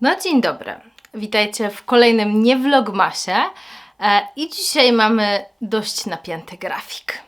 No dzień dobry. Witajcie w kolejnym nie vlogmasie. E, I dzisiaj mamy dość napięty grafik.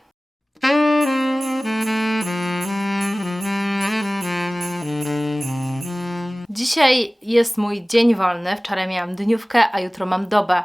Dzisiaj jest mój dzień wolny. Wczoraj miałam dniówkę, a jutro mam dobę.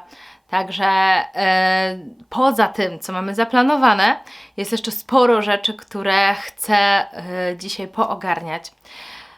Także e, poza tym, co mamy zaplanowane, jest jeszcze sporo rzeczy, które chcę e, dzisiaj poogarniać.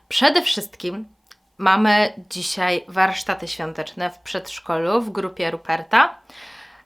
Przede wszystkim mamy dzisiaj warsztaty świąteczne w przedszkolu w grupie Ruperta.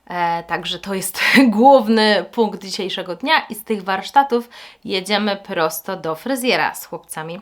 E, także to jest główny punkt dzisiejszego dnia i z tych warsztatów jedziemy prosto do fryzjera z chłopcami.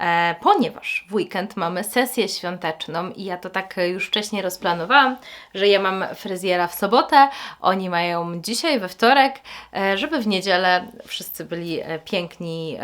E, ponieważ w weekend mamy sesję świąteczną i ja to tak już wcześniej rozplanowałam, że ja mam fryzjera w sobotę, oni mają dzisiaj we wtorek, e, żeby w niedzielę wszyscy byli e, piękni,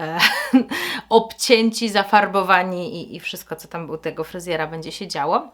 obcięci, zafarbowani i, i wszystko, co tam u tego fryzjera będzie się działo.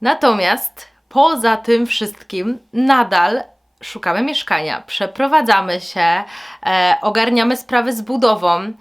Natomiast poza tym wszystkim nadal szukamy mieszkania, przeprowadzamy się, e, ogarniamy sprawy z budową.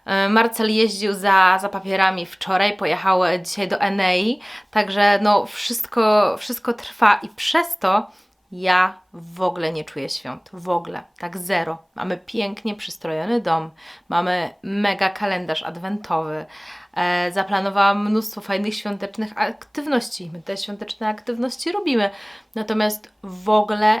E, Marcel jeździł za, za papierami wczoraj, pojechał dzisiaj do Enei, także no wszystko, wszystko trwa i przez to ja w ogóle nie czuję świąt. W ogóle. Tak zero. Mamy pięknie przystrojony dom. Mamy mega kalendarz adwentowy. E, zaplanowałam mnóstwo fajnych świątecznych aktywności. My te świąteczne aktywności robimy. Natomiast w ogóle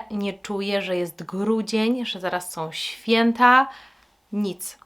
nie czuję, że jest grudzień, że zaraz są święta. Nic.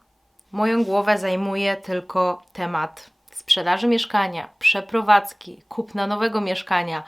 Moją głowę zajmuje tylko temat sprzedaży mieszkania, przeprowadzki, kupna nowego mieszkania.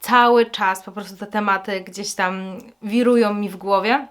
Cały czas po prostu te tematy gdzieś tam wirują mi w głowie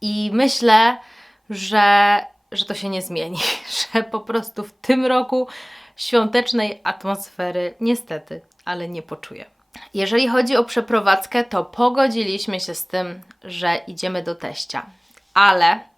i myślę, że, że to się nie zmieni, że po prostu w tym roku świątecznej atmosfery niestety, ale nie poczuję. Jeżeli chodzi o przeprowadzkę, to pogodziliśmy się z tym, że idziemy do teścia, ale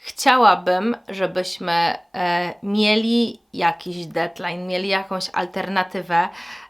chciałabym, żebyśmy e, mieli jakiś deadline, mieli jakąś alternatywę,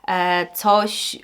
e, coś,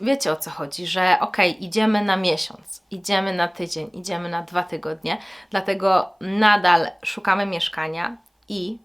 wiecie o co chodzi, że ok, idziemy na miesiąc, idziemy na tydzień, idziemy na dwa tygodnie, dlatego nadal szukamy mieszkania i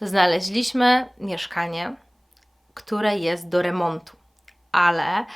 znaleźliśmy mieszkanie, które jest do remontu, ale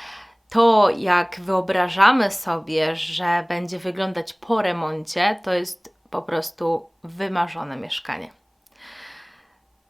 to, jak wyobrażamy sobie, że będzie wyglądać po remoncie, to jest po prostu wymarzone mieszkanie.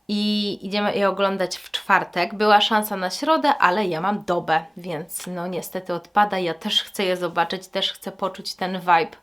I idziemy je oglądać w czwartek. Była szansa na środę, ale ja mam dobę, więc no niestety odpada. Ja też chcę je zobaczyć, też chcę poczuć ten vibe.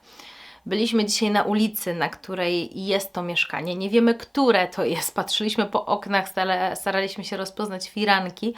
Byliśmy dzisiaj na ulicy, na której jest to mieszkanie. Nie wiemy, które to jest. Patrzyliśmy po oknach, staraliśmy się rozpoznać firanki,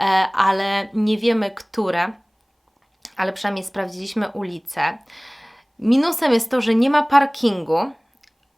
e, ale nie wiemy, które. Ale przynajmniej sprawdziliśmy ulicę. Minusem jest to, że nie ma parkingu,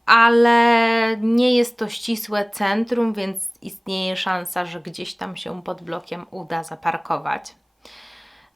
ale nie jest to ścisłe centrum, więc istnieje szansa, że gdzieś tam się pod blokiem uda zaparkować.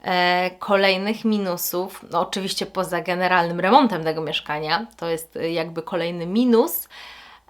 E, kolejnych minusów, no oczywiście poza generalnym remontem tego mieszkania, to jest e, jakby kolejny minus,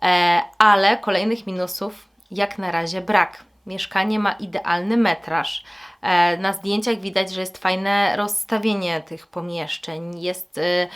e, ale kolejnych minusów jak na razie brak. Mieszkanie ma idealny metraż. E, na zdjęciach widać, że jest fajne rozstawienie tych pomieszczeń. Jest e,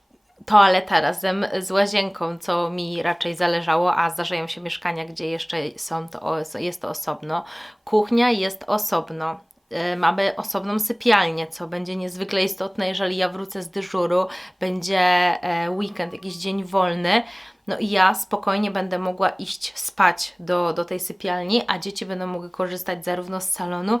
toaleta razem z łazienką, co mi raczej zależało, a zdarzają się mieszkania, gdzie jeszcze są to, jest to osobno. Kuchnia jest osobno. E, mamy osobną sypialnię, co będzie niezwykle istotne, jeżeli ja wrócę z dyżuru, będzie weekend, jakiś dzień wolny, no i ja spokojnie będę mogła iść spać do, do tej sypialni, a dzieci będą mogły korzystać zarówno z salonu,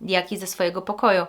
jak i ze swojego pokoju.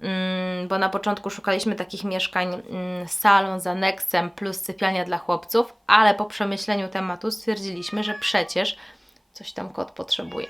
Mm, bo na początku szukaliśmy takich mieszkań mm, salon z aneksem plus sypialnia dla chłopców, ale po przemyśleniu tematu stwierdziliśmy, że przecież coś tam kot potrzebuje.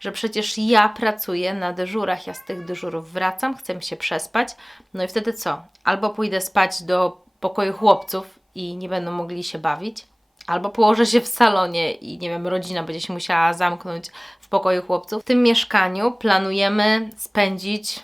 Że przecież ja pracuję na dyżurach, ja z tych dyżurów wracam, chcę się przespać. No i wtedy co? Albo pójdę spać do pokoju chłopców i nie będą mogli się bawić, Albo położę się w salonie i nie wiem, rodzina będzie się musiała zamknąć w pokoju chłopców. W tym mieszkaniu planujemy spędzić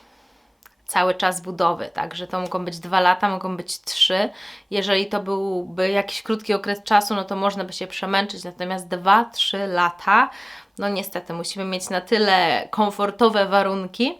cały czas budowy, także to mogą być dwa lata, mogą być trzy. Jeżeli to byłby jakiś krótki okres czasu, no to można by się przemęczyć, natomiast dwa, trzy lata, no niestety musimy mieć na tyle komfortowe warunki,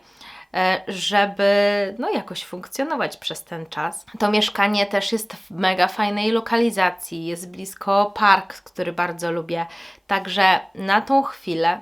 żeby no jakoś funkcjonować przez ten czas. To mieszkanie też jest w mega fajnej lokalizacji, jest blisko park, który bardzo lubię. Także na tą chwilę,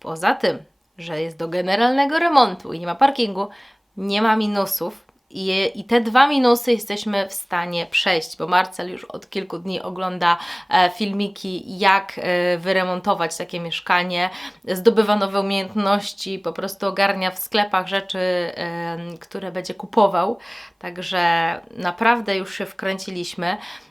poza tym, że jest do generalnego remontu i nie ma parkingu, nie ma minusów. I, I te dwa minusy jesteśmy w stanie przejść, bo Marcel już od kilku dni ogląda e, filmiki, jak e, wyremontować takie mieszkanie, zdobywa nowe umiejętności, po prostu ogarnia w sklepach rzeczy, e, które będzie kupował. Także naprawdę już się wkręciliśmy.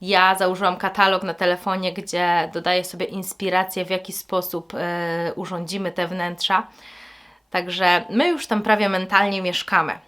Ja założyłam katalog na telefonie, gdzie dodaję sobie inspirację, w jaki sposób e, urządzimy te wnętrza. Także my już tam prawie mentalnie mieszkamy.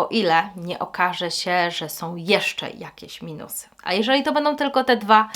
O ile nie okaże się, że są jeszcze jakieś minusy. A jeżeli to będą tylko te dwa,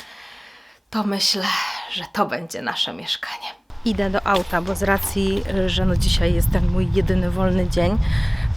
to myślę, że to będzie nasze mieszkanie. Idę do auta, bo z racji, że no dzisiaj jest ten mój jedyny wolny dzień,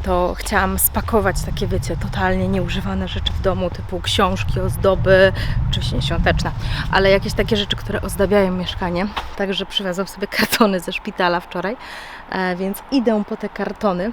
to chciałam spakować takie, wiecie, totalnie nieużywane rzeczy w domu, typu książki, ozdoby, oczywiście świąteczne, ale jakieś takie rzeczy, które ozdabiają mieszkanie. Także przywiozłam sobie kartony ze szpitala wczoraj, e, więc idę po te kartony.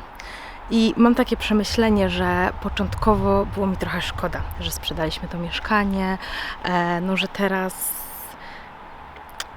I mam takie przemyślenie, że początkowo było mi trochę szkoda, że sprzedaliśmy to mieszkanie, e, no że teraz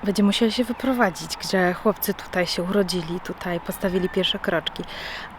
będziemy musieli się wyprowadzić, gdzie chłopcy tutaj się urodzili, tutaj postawili pierwsze kroczki.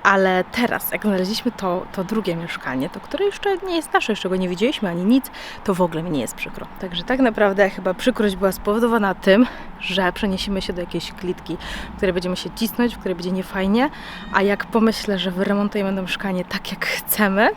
Ale teraz, jak znaleźliśmy to, to drugie mieszkanie, to które jeszcze nie jest nasze, jeszcze go nie widzieliśmy ani nic, to w ogóle mi nie jest przykro. Także tak naprawdę chyba przykrość była spowodowana tym, że przeniesiemy się do jakiejś klitki, w której będziemy się cisnąć, w której będzie niefajnie, a jak pomyślę, że wyremontujemy to mieszkanie tak jak chcemy,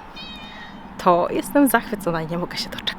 to jestem zachwycona i nie mogę się doczekać.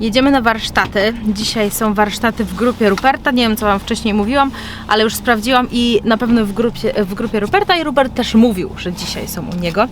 Jedziemy na warsztaty. Dzisiaj są warsztaty w grupie Ruperta. Nie wiem, co Wam wcześniej mówiłam, ale już sprawdziłam i na pewno w grupie, w grupie Ruperta i Rupert też mówił, że dzisiaj są u niego.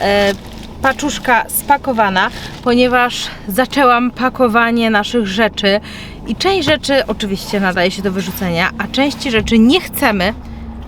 E, paczuszka spakowana, ponieważ zaczęłam pakowanie naszych rzeczy i część rzeczy oczywiście nadaje się do wyrzucenia, a części rzeczy nie chcemy,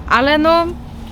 ale no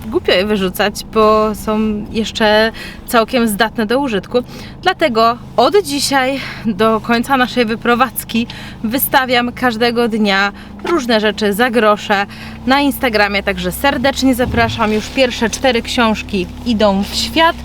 głupio je wyrzucać, bo są jeszcze całkiem zdatne do użytku. Dlatego od dzisiaj do końca naszej wyprowadzki wystawiam każdego dnia różne rzeczy za grosze na Instagramie, także serdecznie zapraszam. Już pierwsze cztery książki idą w świat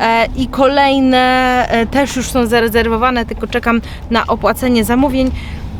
e, i kolejne e, też już są zarezerwowane, tylko czekam na opłacenie zamówień.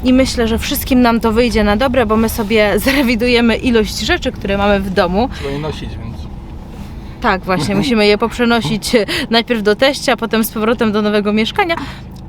I myślę, że wszystkim nam to wyjdzie na dobre, bo my sobie zrewidujemy ilość rzeczy, które mamy w domu. Trzeba je nosić, więc Tak, właśnie, musimy je poprzenosić e, najpierw do teścia, a potem z powrotem do nowego mieszkania,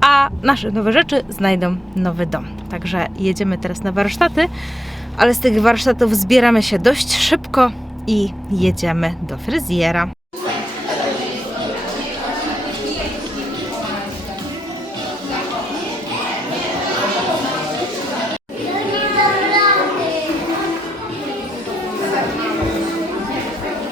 a nasze nowe rzeczy znajdą nowy dom. Także jedziemy teraz na warsztaty, ale z tych warsztatów zbieramy się dość szybko i jedziemy do fryzjera.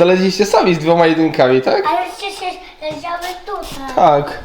Znaleźliście sami z dwoma jedynkami, tak? A jeszcze się leżały tutaj. Tak.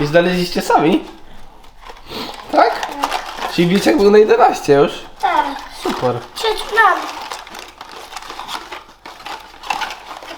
I znaleźliście sami? Tak? Czyli Wilczek był na 11 już? Tak. Super. Przeczytam.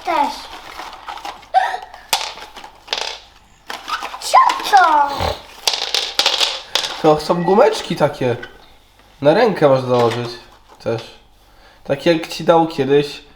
Też. Co to? To są gumeczki takie. Na rękę można założyć też. Takie jak ci dał kiedyś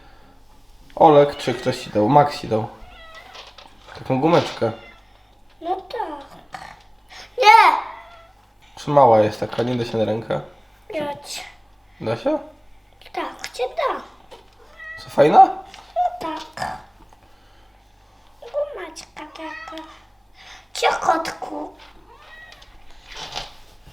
Olek, czy ktoś ci dał, Max ci dał. Taką gumeczkę. No tak. Nie! Czy mała jest taka, nie da się na rękę? Chodź. Da się? Tak, cię da. Co fajna? No tak. Gumaczka taka. Ciechotku.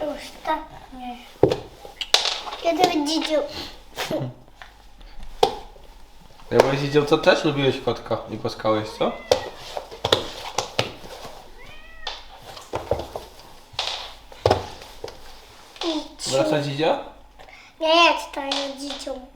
Już tak nie. Kiedy widzicie. Jak byłeś widział, to też lubiłeś kotka i głaskałeś, co? Idź. Wracać idzie? Nie jedz to dzieciom.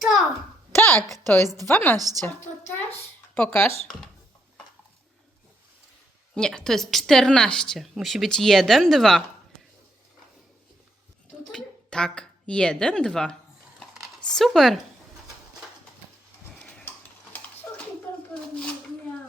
To. Tak, to jest 12. To też? Pokaż. Nie, to jest 14. Musi być 1, 2. Tutaj? Tak, 1, 2. Super. Co chyba bym miał?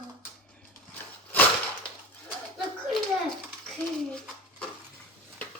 Na królewki.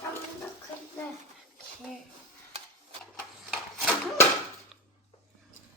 Tam na królewki.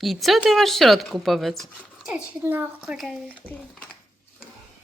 I co ty masz w środku, powiedz? Też na królewki.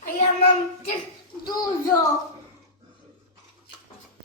A ja mam tych dużo.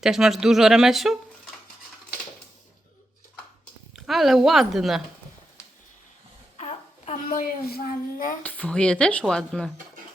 Też masz dużo remesiu? Ale ładne. A, a moje wanny? Twoje też ładne.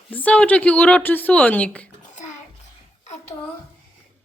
Zobacz, jaki uroczy słonik. Tak. A to?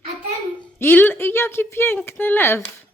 A ten I jaki piękny lew.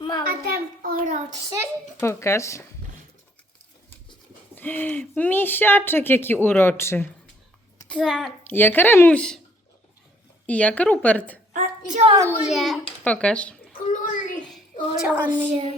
mały. A ten uroczy? Pokaż. Misiaczek jaki uroczy. Tak. Jak Remuś. I jak Rupert. Je? Pokaż. Je?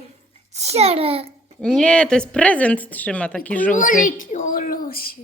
Sierek. Nie, to jest prezent trzyma taki żółty. Królik i uroczy.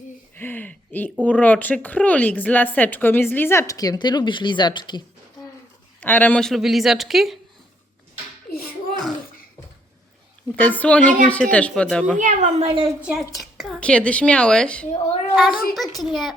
I uroczy królik z laseczką i z lizaczkiem. Ty lubisz lizaczki. A Remuś lubi lizaczki? I słonik. Ten słonik mi się też podoba. Ale dziadka. Kiedyś miałeś? A Rupert nie.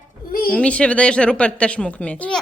Mi. Mi się wydaje, że Rupert też mógł mieć. Nie.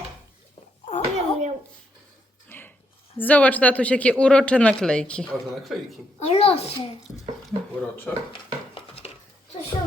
On nie miał. Zobacz, tatuś, jakie urocze naklejki. O, to naklejki. Uroczy. Urocze. To są...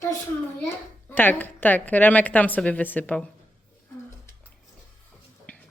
To są moje? Tak, tak, Remek tam sobie wysypał.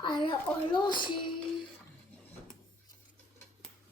Ale uroczy.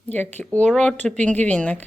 Jaki uroczy pingwinek.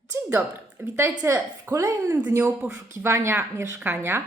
Dzień dobry. Witajcie w kolejnym dniu poszukiwania mieszkania.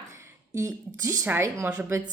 I dzisiaj może być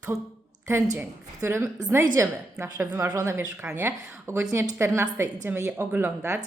to ten dzień, w którym znajdziemy nasze wymarzone mieszkanie. O godzinie 14 idziemy je oglądać.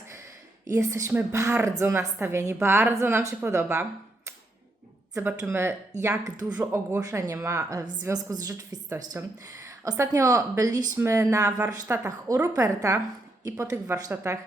Jesteśmy bardzo nastawieni, bardzo nam się podoba. Zobaczymy, jak dużo ogłoszenie ma w związku z rzeczywistością. Ostatnio byliśmy na warsztatach u Ruperta i po tych warsztatach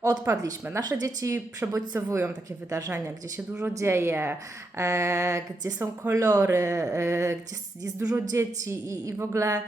odpadliśmy. Nasze dzieci przebodźcowują takie wydarzenia, gdzie się dużo dzieje, e, gdzie są kolory, e, gdzie jest- dużo dzieci i, i w ogóle,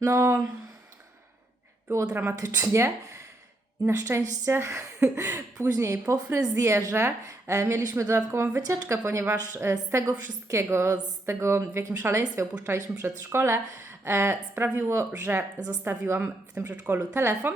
no, było dramatycznie. I na szczęście później po fryzjerze e, mieliśmy dodatkową wycieczkę, ponieważ e, z tego wszystkiego, z tego w jakim szaleństwie opuszczaliśmy przedszkole, sprawiło, że zostawiłam w tym przedszkolu telefon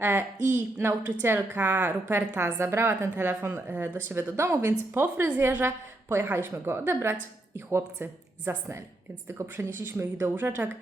e, i nauczycielka Ruperta zabrała ten telefon e, do siebie do domu, więc po fryzjerze pojechaliśmy go odebrać i chłopcy zasnęli. Więc tylko przenieśliśmy ich do łóżeczek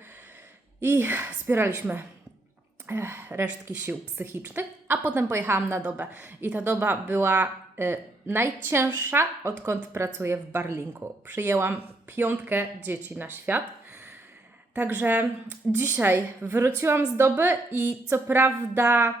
i zbieraliśmy resztki sił psychicznych, a potem pojechałam na dobę. I ta doba była najcięższa, odkąd pracuję w Barlinku. Przyjęłam piątkę dzieci na świat. Także dzisiaj wróciłam z doby i co prawda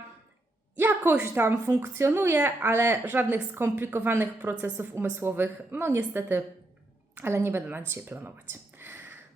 jakoś tam funkcjonuje, ale żadnych skomplikowanych procesów umysłowych, no niestety, ale nie będę na dzisiaj planować.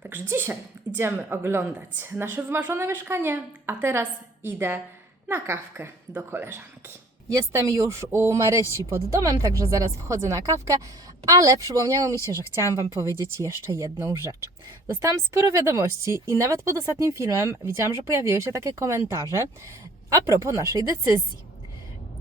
Także dzisiaj idziemy oglądać nasze wymarzone mieszkanie, a teraz idę na kawkę do koleżanki. Jestem już u Marysi pod domem, także zaraz wchodzę na kawkę, ale przypomniało mi się, że chciałam Wam powiedzieć jeszcze jedną rzecz. Dostałam sporo wiadomości i nawet pod ostatnim filmem widziałam, że pojawiły się takie komentarze a propos naszej decyzji.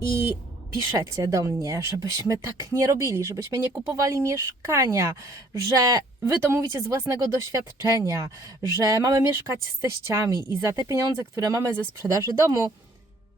I piszecie do mnie, żebyśmy tak nie robili, żebyśmy nie kupowali mieszkania, że wy to mówicie z własnego doświadczenia, że mamy mieszkać z teściami i za te pieniądze, które mamy ze sprzedaży domu,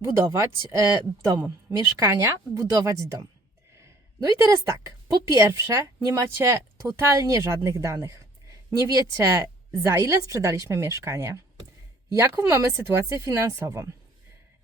budować e, domu, mieszkania, budować dom. No i teraz tak, po pierwsze, nie macie totalnie żadnych danych. Nie wiecie, za ile sprzedaliśmy mieszkanie, jaką mamy sytuację finansową,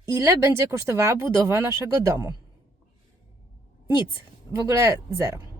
ile będzie kosztowała budowa naszego domu. Nic, w ogóle zero.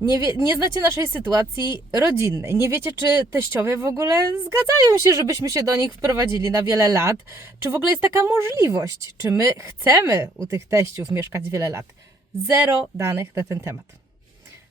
Nie, wie, nie znacie naszej sytuacji rodzinnej. Nie wiecie, czy teściowie w ogóle zgadzają się, żebyśmy się do nich wprowadzili na wiele lat. Czy w ogóle jest taka możliwość? Czy my chcemy u tych teściów mieszkać wiele lat? Zero danych na ten temat.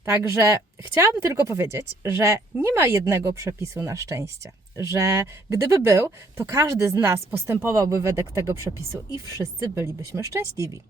Także chciałam tylko powiedzieć, że nie ma jednego przepisu na szczęście. Że gdyby był, to każdy z nas postępowałby według tego przepisu i wszyscy bylibyśmy szczęśliwi.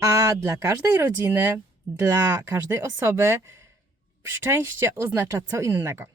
A dla każdej rodziny, dla każdej osoby szczęście oznacza co innego.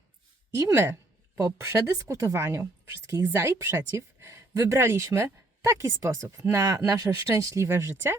I my, po przedyskutowaniu wszystkich za i przeciw, wybraliśmy taki sposób na nasze szczęśliwe życie.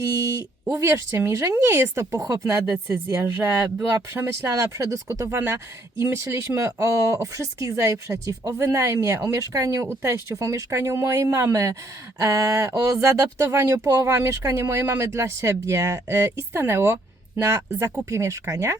I uwierzcie mi, że nie jest to pochopna decyzja, że była przemyślana, przedyskutowana i myśleliśmy o, o wszystkich za i przeciw, o wynajmie, o mieszkaniu u teściów, o mieszkaniu mojej mamy, e, o zaadaptowaniu połowa mieszkania mojej mamy dla siebie e, i stanęło na zakupie mieszkania,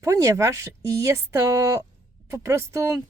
ponieważ jest to po prostu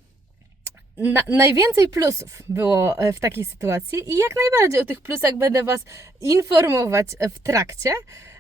na, najwięcej plusów było e, w takiej sytuacji i jak najbardziej o tych plusach będę Was informować w trakcie,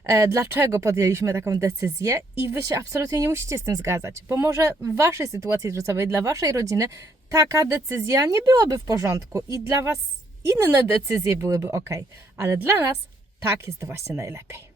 e, dlaczego podjęliśmy taką decyzję i Wy się absolutnie nie musicie z tym zgadzać, bo może w Waszej sytuacji życiowej, dla Waszej rodziny taka decyzja nie byłaby w porządku i dla Was inne decyzje byłyby ok, ale dla nas tak jest właśnie najlepiej.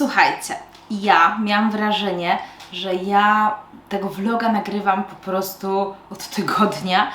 Posłuchajcie, ja miałam wrażenie, że ja tego vloga nagrywam po prostu od tygodnia.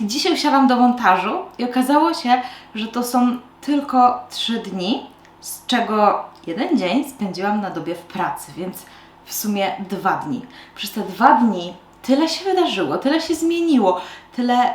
I dzisiaj usiadłam do montażu i okazało się, że to są tylko trzy dni, z czego jeden dzień spędziłam na dobie w pracy, więc w sumie dwa dni. Przez te dwa dni tyle się wydarzyło, tyle się zmieniło, tyle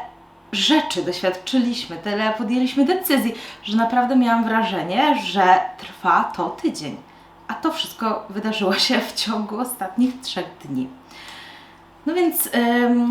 rzeczy doświadczyliśmy, tyle podjęliśmy decyzji, że naprawdę miałam wrażenie, że trwa to tydzień. A to wszystko wydarzyło się w ciągu ostatnich trzech dni. No więc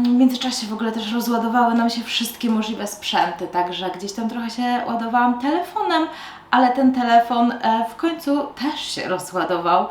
w międzyczasie w ogóle też rozładowały nam się wszystkie możliwe sprzęty, także gdzieś tam trochę się ładowałam telefonem, ale ten telefon e, w końcu też się rozładował.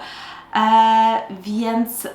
E, więc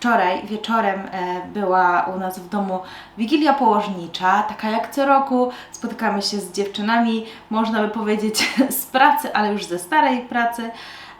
wczoraj wieczorem e, była u nas w domu wigilia położnicza, taka jak co roku. Spotykamy się z dziewczynami, można by powiedzieć z pracy, ale już ze starej pracy.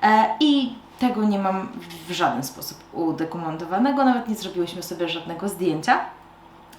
E, I tego nie mam w żaden sposób udokumentowanego, nawet nie zrobiłyśmy sobie żadnego zdjęcia,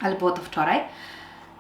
ale było to wczoraj.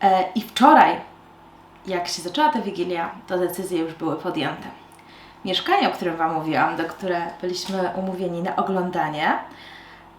E, I wczoraj, jak się zaczęła ta wigilia, to decyzje już były podjęte. Mieszkanie, o którym Wam mówiłam, do które byliśmy umówieni na oglądanie,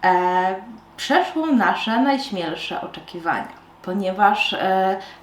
e, przeszło nasze najśmielsze oczekiwania, ponieważ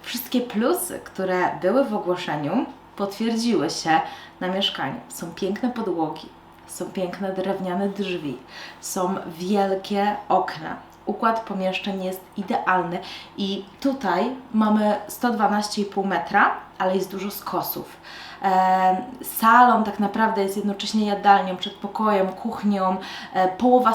wszystkie plusy, które były w ogłoszeniu, potwierdziły się na mieszkaniu. Są piękne podłogi, są piękne drewniane drzwi, są wielkie okna. Układ pomieszczeń jest idealny i tutaj mamy 112,5 metra, ale jest dużo skosów. E, salon tak naprawdę jest jednocześnie jadalnią, przedpokojem, kuchnią. E, połowa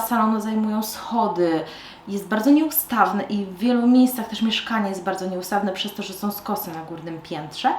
salonu zajmują schody. Jest bardzo nieustawny i w wielu miejscach też mieszkanie jest bardzo nieustawne przez to, że są skosy na górnym piętrze.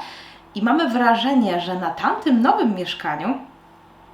I mamy wrażenie, że na tamtym nowym mieszkaniu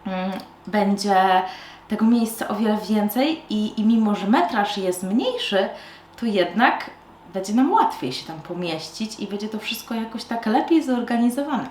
mm, będzie tego miejsca o wiele więcej i, i mimo, że metraż jest mniejszy, to jednak będzie nam łatwiej się tam pomieścić i będzie to wszystko jakoś tak lepiej zorganizowane.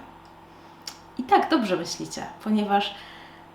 I tak dobrze myślicie, ponieważ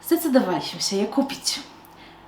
zdecydowaliśmy się je kupić.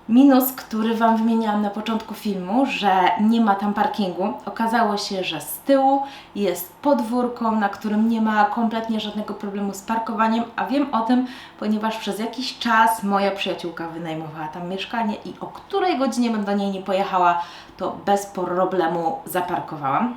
Minus, który Wam wymieniałam na początku filmu, że nie ma tam parkingu. Okazało się, że z tyłu jest podwórko, na którym nie ma kompletnie żadnego problemu z parkowaniem, a wiem o tym, ponieważ przez jakiś czas moja przyjaciółka wynajmowała tam mieszkanie i o której godzinie bym do niej nie pojechała, to bez problemu zaparkowałam.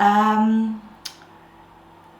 Um,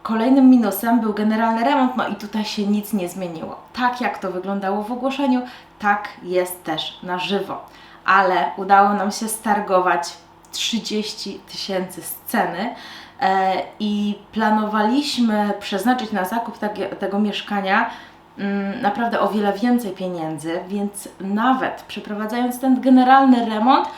Kolejnym minusem był generalny remont, no i tutaj się nic nie zmieniło. Tak jak to wyglądało w ogłoszeniu, tak jest też na żywo. Ale udało nam się stargować 30 tysięcy z ceny e, i planowaliśmy przeznaczyć na zakup tego mieszkania mm, naprawdę o wiele więcej pieniędzy, więc nawet przeprowadzając ten generalny remont,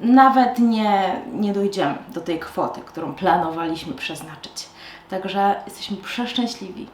nawet nie, nie dojdziemy do tej kwoty, którą planowaliśmy przeznaczyć. Także jesteśmy przeszczęśliwi,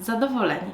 zadowoleni,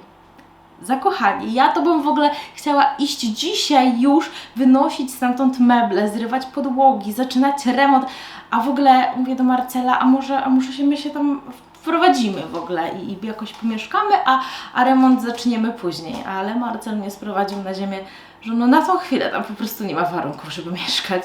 zakochani. Ja to bym w ogóle chciała iść dzisiaj już, wynosić stamtąd meble, zrywać podłogi, zaczynać remont, a w ogóle mówię do Marcela, a może, a może się my się tam wprowadzimy w ogóle i, i jakoś pomieszkamy, a, a remont zaczniemy później. Ale Marcel mnie sprowadził na ziemię, że no na tą chwilę tam po prostu nie ma warunków, żeby mieszkać,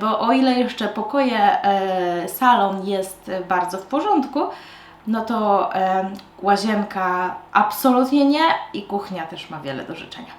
bo o ile jeszcze pokoje, e, salon jest bardzo w porządku, no to e, łazienka absolutnie nie i kuchnia też ma wiele do życzenia.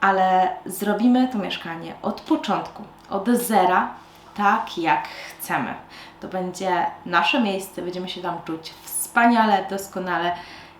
Ale zrobimy to mieszkanie od początku, od zera, tak jak chcemy. To będzie nasze miejsce, będziemy się tam czuć wspaniale, doskonale.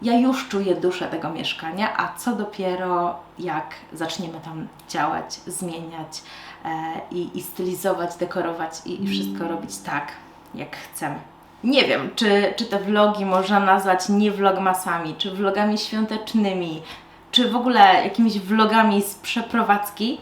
Ja już czuję duszę tego mieszkania, a co dopiero jak zaczniemy tam działać, zmieniać e, i, i stylizować, dekorować i, i wszystko robić tak, jak chcemy. Nie wiem, czy, czy te vlogi można nazwać nie vlogmasami, czy vlogami świątecznymi, czy w ogóle jakimiś vlogami z przeprowadzki,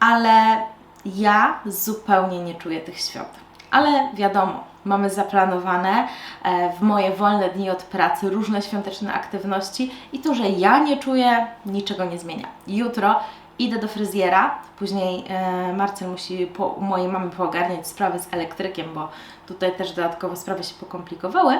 ale ja zupełnie nie czuję tych świąt. Ale wiadomo, mamy zaplanowane e, w moje wolne dni od pracy różne świąteczne aktywności i to, że ja nie czuję, niczego nie zmienia. Jutro idę do fryzjera, później e, Marcel musi po, mojej mamy poogarniać sprawy z elektrykiem, bo tutaj też dodatkowo sprawy się pokomplikowały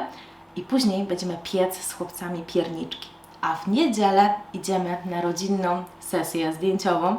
i później będziemy piec z chłopcami pierniczki. A w niedzielę idziemy na rodzinną sesję zdjęciową,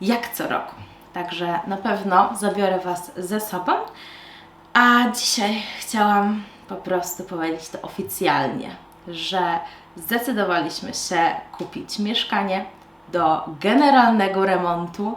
jak co roku. Także na pewno zabiorę Was ze sobą. A dzisiaj chciałam po prostu powiedzieć to oficjalnie, że zdecydowaliśmy się kupić mieszkanie do generalnego remontu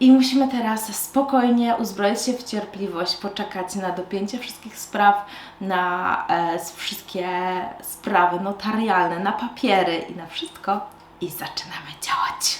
i musimy teraz spokojnie uzbroić się w cierpliwość, poczekać na dopięcie wszystkich spraw, na e, wszystkie sprawy notarialne, na papiery i na wszystko i zaczynamy działać.